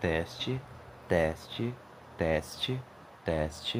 teste, teste, teste, teste.